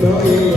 너의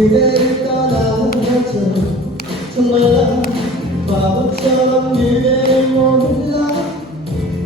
그대를 떠나면서 정말 난 바보처럼 그대를 몰라.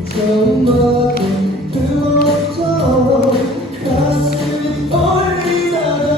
처음 봤던 그 모습처럼 가슴이 떨리다가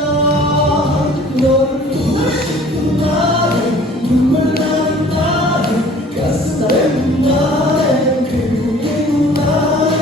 너를 보고 싶은 날에 눈물 나는 날에 가슴 아픈 날에 그리운 날에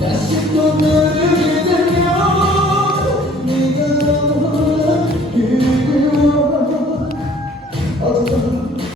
다시 또 너를